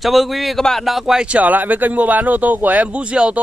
Chào mừng quý vị các bạn đã quay trở lại với kênh mua bán ô tô của em Vũ Auto.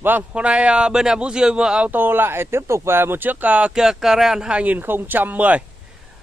Vâng, hôm nay à, bên em Vũ Auto lại tiếp tục về một chiếc à, Kia Karen 2010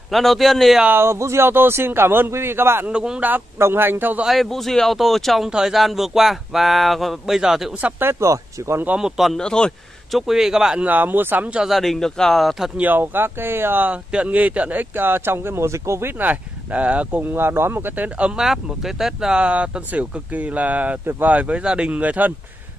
Lần đầu tiên thì uh, Vũ Duy Auto xin cảm ơn quý vị các bạn cũng đã đồng hành theo dõi Vũ Duy Auto trong thời gian vừa qua. Và bây giờ thì cũng sắp Tết rồi, chỉ còn có một tuần nữa thôi. Chúc quý vị các bạn uh, mua sắm cho gia đình được uh, thật nhiều các cái uh, tiện nghi, tiện ích uh, trong cái mùa dịch Covid này. Để cùng uh, đón một cái Tết ấm áp, một cái Tết uh, Tân Sửu cực kỳ là tuyệt vời với gia đình, người thân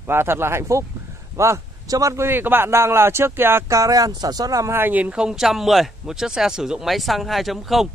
Và thật là hạnh phúc. Vâng, Trước mắt quý vị các bạn đang là chiếc Kia Karen sản xuất năm 2010 Một chiếc xe sử dụng máy xăng 2.0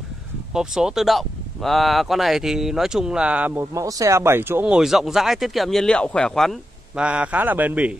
Hộp số tự động. Và Con này thì nói chung là một mẫu xe 7 chỗ ngồi rộng rãi Tiết kiệm nhiên liệu khỏe khoắn Và khá là bền bỉ.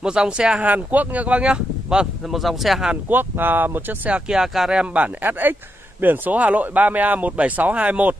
Một dòng xe Hàn Quốc nha các bác nhá, Vâng, một dòng xe Hàn Quốc à, Một chiếc xe Kia Carem bản SX Biển số Hà Nội 30A17621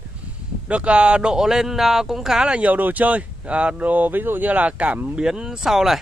Được à, độ lên à, cũng khá là nhiều đồ chơi. À, đồ ví dụ như là cảm biến sau này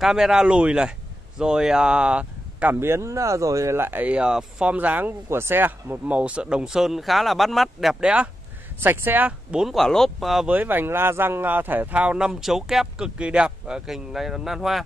camera lùi này rồi à, cảm biến à, rồi lại à, form dáng của xe một màu sợ đồng sơn khá là bắt mắt đẹp đẽ sạch sẽ bốn quả lốp à, với vành la răng thể thao 5 chấu kép cực kỳ đẹp hình này là nan hoa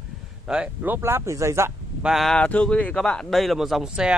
đấy lốp láp thì dày dặn và thưa quý vị các bạn đây là một dòng xe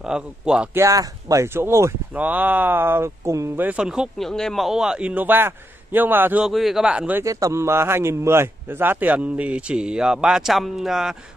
ờ, của Kia 7 chỗ ngồi nó cùng với phân khúc những cái mẫu ờ, Innova nhưng mà thưa quý vị các bạn với cái tầm ờ, 2010 giá tiền thì chỉ 300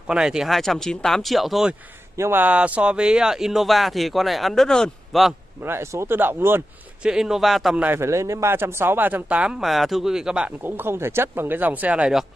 con này thì 298 triệu thôi. Nhưng mà so với Innova thì con này ăn đứt hơn. Vâng, lại số tự động luôn. Chứ Innova tầm này phải lên đến 360 380 mà thưa quý vị các bạn cũng không thể chất bằng cái dòng xe này được.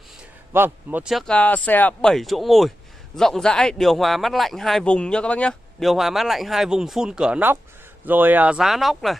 Vâng, một chiếc à, xe 7 chỗ ngồi rộng rãi, điều hòa mát lạnh hai vùng nha các bác nhá Điều hòa mát lạnh hai vùng phun cửa nóc, rồi à, giá nóc này,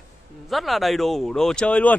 rất là đầy đủ đồ chơi luôn.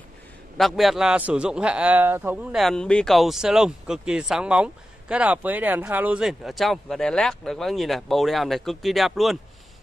Đặc biệt là sử dụng hệ thống đèn bi cầu xe cực kỳ sáng bóng kết hợp với đèn halogen ở trong và đèn led được các bác nhìn này, bầu đèn này cực kỳ đẹp luôn.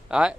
Đấy.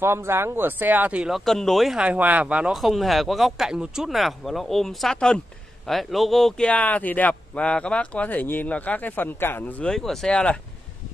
Form dáng của xe thì nó cân đối hài hòa và nó không hề có góc cạnh một chút nào và nó ôm sát thân. Đấy, logo Kia thì đẹp và các bác có thể nhìn là các cái phần cản dưới của xe này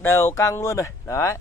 đều căng luôn này. Đấy.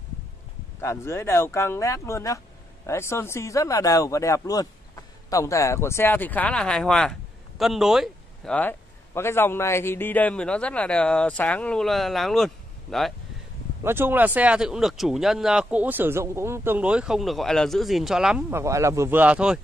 Cản dưới đều căng nét luôn nhá. Đấy, sơn si rất là đều và đẹp luôn tổng thể của xe thì khá là hài hòa cân đối đấy và cái dòng này thì đi đêm thì nó rất là sáng luôn láng luôn đấy nói chung là xe thì cũng được chủ nhân à, cũ sử dụng cũng tương đối không được gọi là giữ gìn cho lắm mà gọi là vừa vừa thôi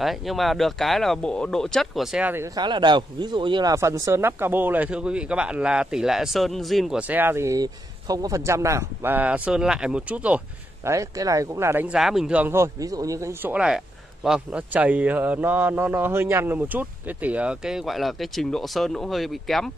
đấy, nhưng mà được cái là bộ độ chất của xe thì khá là đều. Ví dụ như là phần sơn nắp cabo này, thưa quý vị các bạn, là tỷ lệ sơn zin của xe thì không có phần trăm nào và sơn lại một chút rồi. Đấy, cái này cũng là đánh giá bình thường thôi. Ví dụ như cái chỗ này vâng nó chảy ờ, nó nó nó hơi nhăn một chút. Cái tỉ ờ, cái gọi là cái trình độ sơn cũng hơi bị kém.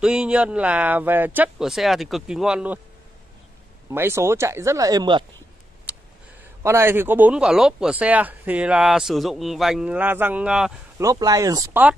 Tuy nhiên là về chất của xe thì cực kỳ ngon luôn. Máy số chạy rất là êm mượt con này thì có bốn quả lốp của xe thì là sử dụng vành la răng uh, lốp Lion Sport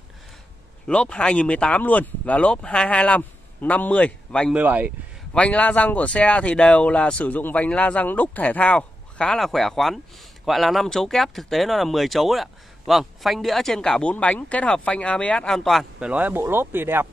lốp 2018 luôn và lốp 225 50 vành 17 vành la răng của xe thì đều là sử dụng vành la răng đúc thể thao khá là khỏe khoắn gọi là 5 chấu kép thực tế nó là 10 chấu đấy Vâng, phanh đĩa trên cả bốn bánh kết hợp phanh ABS an toàn. Phải nói bộ lốp thì đẹp.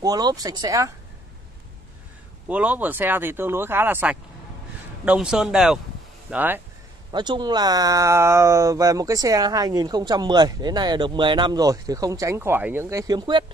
Cua lốp sạch sẽ. Cua lốp của xe thì tương đối khá là sạch. Đồng sơn đều. Đấy. Nói chung là về một cái xe 2010 đến nay là được 10 năm rồi thì không tránh khỏi những cái khiếm khuyết.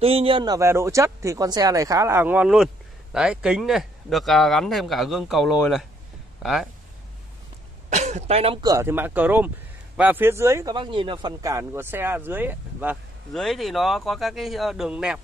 Tuy nhiên là về độ chất thì con xe này khá là ngon luôn. Đấy, kính này được à, gắn thêm cả gương cầu lồi này. Đấy, tay nắm cửa thì mạ chrome và phía dưới các bác nhìn là phần cản của xe dưới và dưới thì nó có các cái ờ, đường nẹp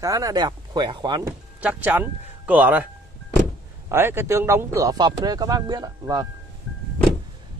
khá là đẹp khỏe khoắn chắc chắn. Cửa này. Đấy cái tiếng đóng cửa phập đấy các bác biết ạ. Vâng.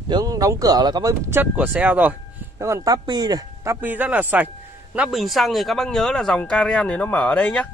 Đứng đóng cửa là các bác chất của xe rồi. Thế còn tapi này tapi rất là sạch. Nắp bình xăng thì các bác nhớ là dòng Karen thì nó mở ở đây nhá.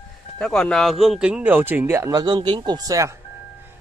Thế còn uh, gương kính điều chỉnh điện và gương kính cục xe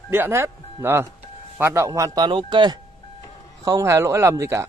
điện hết. Nào hoạt động hoàn toàn ok. Không hề lỗi lầm gì cả.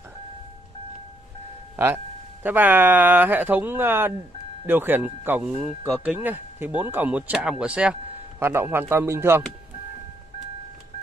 Đấy. thế và hệ thống ờ, điều khiển cổng cửa kính này thì bốn cổng một chạm của xe hoạt động hoàn toàn bình thường.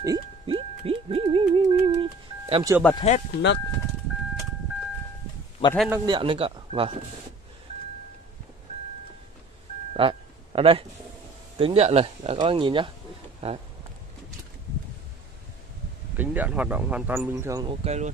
Ý, ý, ý, ý, ý, ý, ý em chưa bật hết nấc. Bật hết nấc điện đấy cả vâng. Đấy ở đây. Kính điện này Đấy, các bác nhìn nhá. Đấy. Kính điện hoạt động hoàn toàn bình thường ok luôn.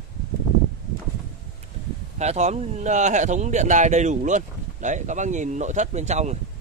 Hệ thống ờ, hệ thống điện đài đầy đủ luôn. Đấy các bác nhìn nội thất bên trong này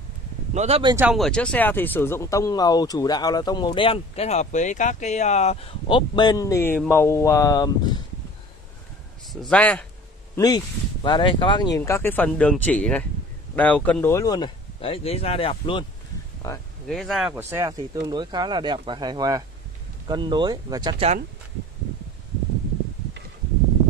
nội thất bên trong của chiếc xe thì sử dụng tông màu chủ đạo là tông màu đen kết hợp với các cái uh, ốp bên thì màu uh, da ni. Và đây các bác nhìn các cái phần đường chỉ này đều cân đối luôn này. Đấy ghế da đẹp luôn. Đấy, ghế da của xe thì tương đối khá là đẹp và hài hòa cân đối và chắc chắn.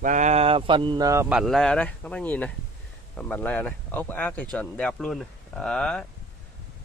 Và phần ờ, bản lề đây các bác nhìn này phần bản lề này, ốc ác thì chuẩn đẹp luôn này. Đấy.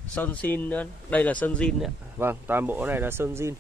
Sơn zin nữa. Đây là sơn zin đấy vâng toàn bộ này là sơn zin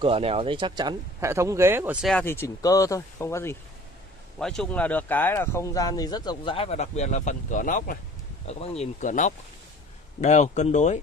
cửa nẻo đây chắc chắn. Hệ thống ghế của xe thì chỉnh cơ thôi, không có gì. Nói chung là được cái là không gian thì rất rộng rãi và đặc biệt là phần cửa nóc này. Các bác nhìn cửa nóc. Đều, cân đối.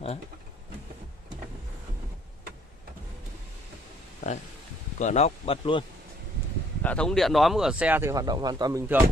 Đấy. Đấy. cửa nóc bật luôn hệ thống điện đóm của xe thì hoạt động hoàn toàn bình thường.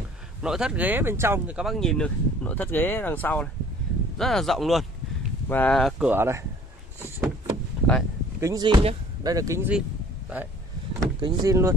Nội thất ghế bên trong thì các bác nhìn được nội thất ghế đằng sau này. Rất là rộng luôn. Và cửa này. Đấy, kính zin nhé. Đây là kính zin. Đấy kính zin luôn.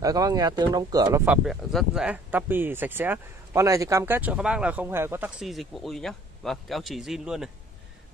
Đấy các bác nghe tiếng đóng cửa nó phập rất dễ tapi sạch sẽ. Con này thì cam kết cho các bác là không hề có taxi dịch vụ gì nhá. Và keo chỉ zin luôn này.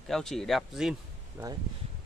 Keo chỉ đẹp zin. Đấy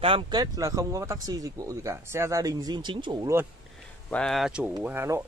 cam kết là không có taxi dịch vụ gì cả. Xe gia đình zin chính chủ luôn và chủ Hà Nội.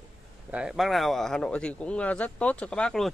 Đấy bác nào ở Hà Nội thì cũng ờ, rất tốt cho các bác luôn.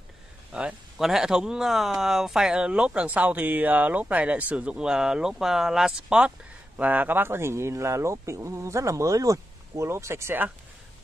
Đấy còn hệ thống uh, phay, ờ, lốp đằng sau thì uh, lốp này lại sử dụng là uh, lốp uh, La Sport và các bác có thể nhìn là lốp cũng rất là mới luôn. Cua lốp sạch sẽ.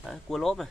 Đấy, cua lốp này.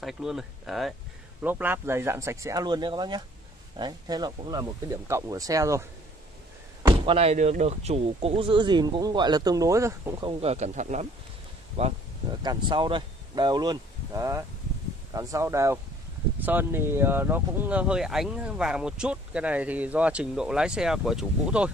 Sạch luôn này. Đấy lốp láp dày dặn sạch sẽ luôn đấy các bác nhé đấy thế là cũng là một cái điểm cộng của xe rồi. Con này được được chủ cũ giữ gìn cũng gọi là tương đối thôi cũng không cẩn thận lắm. Vâng. Ờ, cản sau đây đều luôn. Đó. Cản sau đều. Sơn thì ờ, nó cũng hơi ánh vàng một chút. Cái này thì do trình độ lái xe của chủ cũ thôi.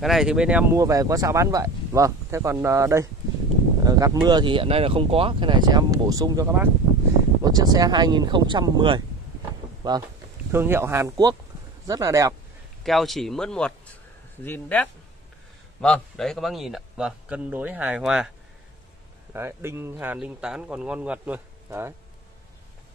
Cái này thì bên em mua về có sao bán vậy. Vâng thế còn ờ, đây. Ờ, gạt mưa thì hiện nay là không có. Cái này sẽ em bổ sung cho các bác. Một chiếc xe 2010 vâng thương hiệu Hàn Quốc. Rất là đẹp. Keo chỉ mướt một zin đét. Vâng đấy các bác nhìn ạ. Vâng cân đối hài hòa đấy, đinh hàn đinh tán còn ngon ngọt luôn. Đấy.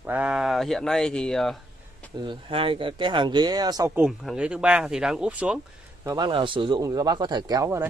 Và hiện nay thì uh, hai cái, cái hàng ghế sau cùng hàng ghế thứ ba thì đang úp xuống. Các bác nào sử dụng thì các bác có thể kéo vào đây.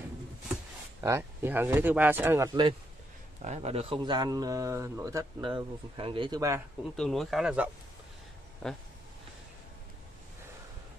Đấy thì hàng ghế thứ ba sẽ ngặt lên. Đấy, và được không gian uh, nội thất uh, hàng ghế thứ ba cũng tương đối khá là rộng. Đấy.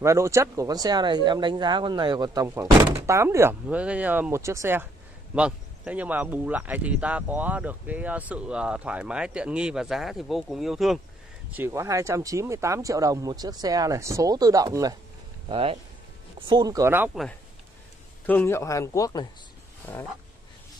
và độ chất của con xe này thì em đánh giá con này còn tầm khoảng 8 điểm với cái, một chiếc xe. Vâng thế nhưng mà bù lại thì ta có được cái ờ, sự ờ, thoải mái, tiện nghi và giá thì vô cùng yêu thương. Chỉ có 298 triệu đồng một chiếc xe này, số tự động này, đấy phun cửa nóc này, thương hiệu Hàn Quốc này, đấy.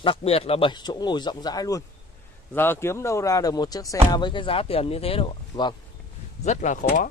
đặc biệt là 7 chỗ ngồi rộng rãi luôn. Giờ kiếm đâu ra được một chiếc xe với cái giá tiền như thế đâu vâng rất là khó.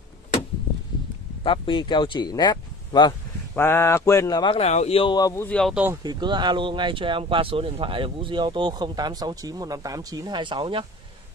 Tapi keo chỉ nét. Vâng và quên là bác nào yêu ờ, Vũ Duy Auto thì cứ alo ngay cho em qua số điện thoại Vũ Duy Auto 0869 158 926 nhé.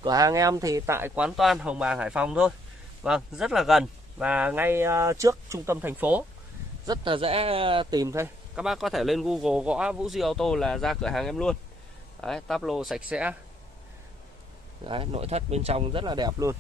Cửa hàng em thì tại quán Toan Hồng Bàng Hải Phòng thôi. Vâng, rất là gần và ngay ờ, trước trung tâm thành phố. Rất là dễ ờ, tìm thôi. Các bác có thể lên Google gõ Vũ Duy Auto là ra cửa hàng em luôn. Đấy, táp lô sạch sẽ. Đấy, nội thất bên trong rất là đẹp luôn.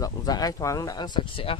Rộng rãi, thoáng đãng, sạch sẽ.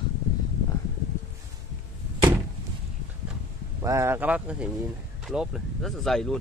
Và các bác có thể nhìn lốp này rất là dày luôn.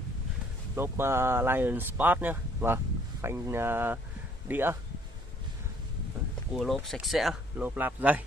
Lốp uh, Lion Sport nhé và vâng, phanh uh, đĩa. Của lốp sạch sẽ lốp lạp dày.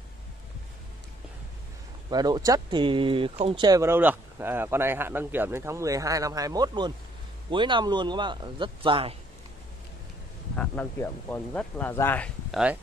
Và độ chất thì không chê vào đâu được. À, con này hạn đăng kiểm đến tháng 12 năm 21 luôn. Cuối năm luôn các bạn rất dài. Hạn đăng kiểm còn rất là dài. Đấy.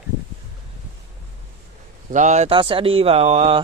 Giờ ta sẽ đi vào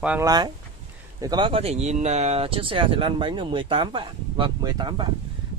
khoang lái thì các bác có thể nhìn uh, chiếc xe thì lăn bánh được 18 vạn. Vâng 18 vạn.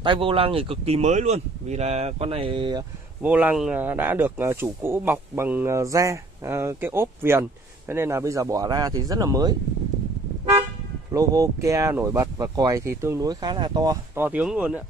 Tay vô lăng thì cực kỳ mới luôn vì là con này à, vô lăng à, đã được chủ cũ bọc bằng da cái ốp viền. Thế nên là bây giờ bỏ ra thì rất là mới. Logo Kia nổi bật và còi thì tương đối khá là to to tiếng luôn ạ.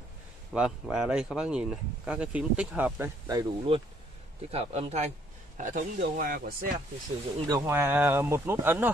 Vâng và đây các bác nhìn này các cái phím tích hợp đây đầy đủ luôn. Tích hợp âm thanh. Hệ thống điều hòa của xe thì sử dụng điều hòa một nút ấn thôi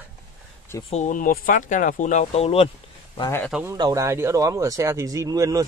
chỉ full một phát cái là full auto luôn. Và hệ thống đầu đài đĩa đóm của xe thì zin nguyên luôn.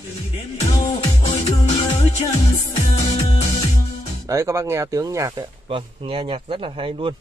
Đấy các bác nghe tiếng nhạc ấy. vâng nghe nhạc rất là hay luôn.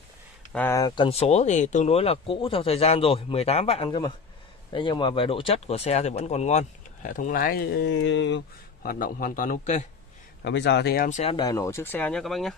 À, cần số thì tương đối là cũ theo thời gian rồi 18 vạn cơ mà. Thế nhưng mà về độ chất của xe thì vẫn còn ngon. Hệ thống lái ừ, hoạt động hoàn toàn ok. Và bây giờ thì em sẽ để nổ chiếc xe nhé các bác nhé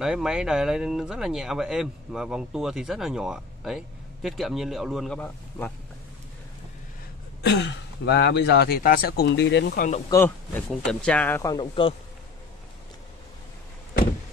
đấy máy này lên rất là nhẹ và êm và vòng tua thì rất là nhỏ. Đấy tiết kiệm nhiên liệu luôn các bác. Vâng. Và bây giờ thì ta sẽ cùng đi đến khoang động cơ để cùng kiểm tra khoang động cơ.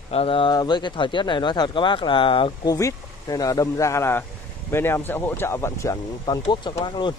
À, à, với cái thời tiết này nói thật các bác là covid nên là đâm ra là bên em sẽ hỗ trợ vận chuyển toàn quốc cho các bác luôn.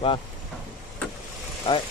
Vâng. Đấy.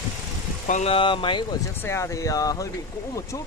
Khoang uh, máy của chiếc xe thì uh, hơi bị cũ một chút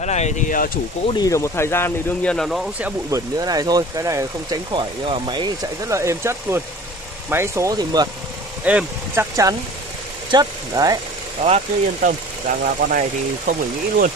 cái này thì ờ, chủ cũ đi được một thời gian thì đương nhiên là nó cũng sẽ bụi bẩn như thế này thôi. Cái này không tránh khỏi, nhưng mà máy thì chạy rất là êm chất luôn. Máy số thì mượt, êm, chắc chắn, chất. Đấy, các bác cứ yên tâm rằng là con này thì không phải nghĩ luôn.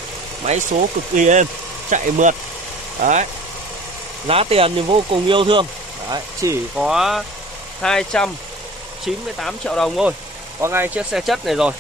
Máy số cực kỳ êm, chạy mượt. Đấy, giá tiền thì vô cùng yêu thương. Đấy, chỉ có 298 triệu đồng thôi. Có ngay chiếc xe chất này rồi.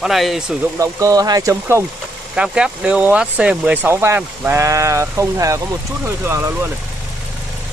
Con này sử dụng động cơ 2.0 cam kép DOHC 16 van và không hề có một chút hơi thừa nào luôn này.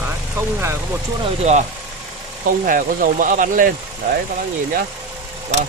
Đấy, không hề có một chút hơi thừa. Không hề có dầu mỡ bắn lên. Đấy các bác nhìn nhá. Vâng.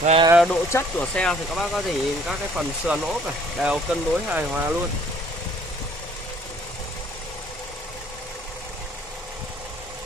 Và độ chất của xe thì các bác có thể nhìn các cái phần sườn ốp này đều cân đối hài hòa luôn.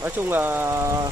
Nói chung là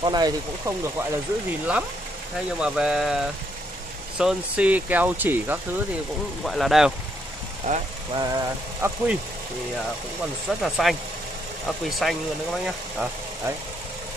con này thì cũng không được gọi là giữ gìn lắm. Thế nhưng mà về sơn si keo chỉ các thứ thì cũng gọi là đều. Đấy và ắc quy thì à, cũng còn rất là xanh. Ắc quy xanh luôn đấy các bác nhá. À, đấy.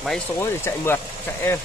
Máy số thì chạy mượt chạy êm.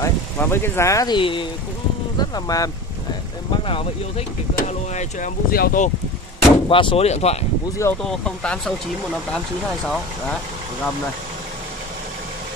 Đấy và với cái giá thì cũng rất là mềm. Đấy, bác nào mà yêu thích thì cứ alo ngay cho em Vũ Di Auto. Qua số điện thoại Vũ Di Auto 0869 158 926 đấy gầm này.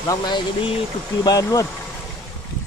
Dòng này thì đi cực kỳ bền luôn.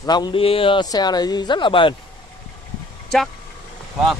Dòng đi ờ, xe này đi rất là bền chắc. Vâng.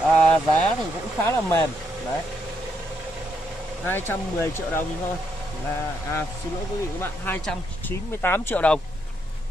À, giá thì cũng khá là mềm. Đấy. 210 triệu đồng thôi. Là à xin lỗi quý vị các bạn 298 triệu đồng.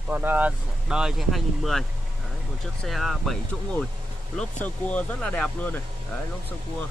Còn à, đời thì 2010 đấy, một chiếc xe 7 chỗ ngồi. Lốp sơ cua rất là đẹp luôn này. Đấy lốp sơ cua.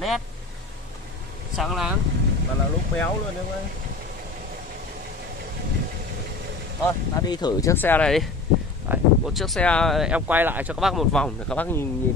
Nét. Sáng láng. Và là lốp béo luôn đấy các bạn. Thôi ta đi thử chiếc xe này đi đấy, một chiếc xe em quay lại cho các bác một vòng để các bác nhìn nhìn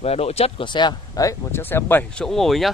về độ chất của xe. Đấy một chiếc xe 7 chỗ ngồi nhá.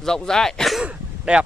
Rộng rãi đẹp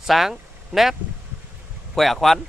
sáng nét khỏe khoắn.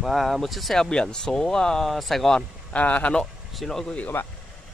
Và một chiếc xe biển số ờ, Sài Gòn à Hà Nội. Xin lỗi quý vị các bạn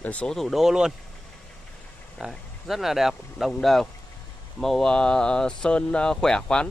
biển số thủ đô luôn. Đấy, rất là đẹp đồng đều. Màu uh, sơn uh, khỏe khoắn.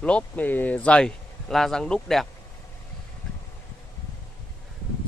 Lốp thì dày la răng đúc đẹp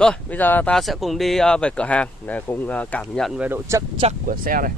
rồi, bây giờ ta sẽ cùng đi à, về cửa hàng để cùng à, cảm nhận về độ chắc chắc của xe này.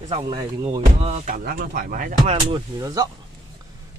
Cái dòng này thì ngồi nó cảm giác nó thoải mái, dã man luôn vì nó rộng.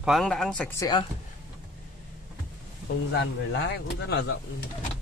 Thoáng đãng, sạch sẽ. Không gian người lái cũng rất là rộng,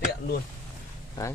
tiện luôn. Đấy,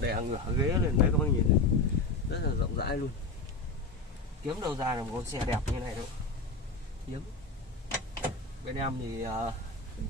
để ngửa ghế lên đấy, các bác nhìn này. rất là rộng rãi luôn. Kiếm đầu ra là một con xe đẹp như này đâu hiếm bên em thì uh,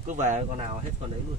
cứ về con nào hết con đấy luôn.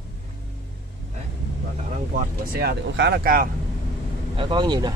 Đấy và khả năng quạt của xe thì cũng khá là cao. Đấy các bác nhìn này.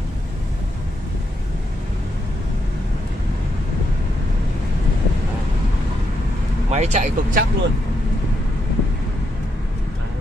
Máy chạy cực chắc luôn.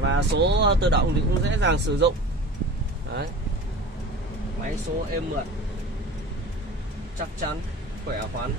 Và số tự động thì cũng dễ dàng sử dụng. Đấy. máy số êm mượt. Chắc chắn khỏe khoắn.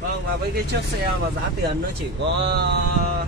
Vâng và với cái chiếc xe mà giá tiền nó chỉ có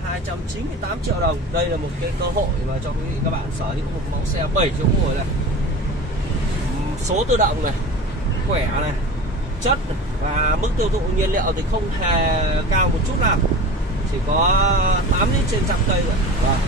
298 triệu đồng. Đây là một cái cơ hội mà cho quý vị các bạn sở hữu một mẫu xe 7 chỗ ngồi này. Số tự động này, Khỏe này, chất và mức tiêu thụ nhiên liệu thì không hề cao một chút nào. Chỉ có 8 lít trên trăm cây rồi vâng.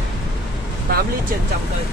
8 lít trên trăm cây.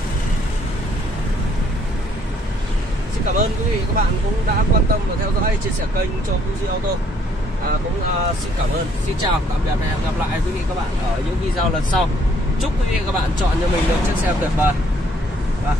Xin cảm ơn quý vị, các bạn cũng đã quan tâm và theo dõi chia sẻ kênh cho Fuji Auto à, cũng uh, xin cảm ơn. Xin chào tạm biệt và hẹn gặp lại quý vị các bạn ở những video lần sau. Chúc quý vị các bạn chọn cho mình được chiếc xe tuyệt vời. Và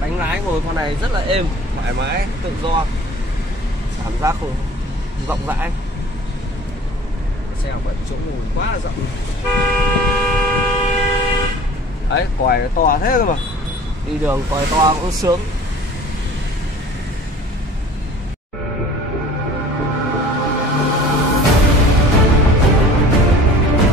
Bánh lái ngồi con này rất là êm Thoải mái, tự do. Cảm giác rộng rãi. Xe vẫn chỗ ngồi quá là rộng. Đấy, còi to thế cơ mà. Đi đường còi to cũng sướng.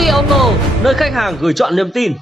Duy Auto, nơi khách hàng gửi chọn niềm tin.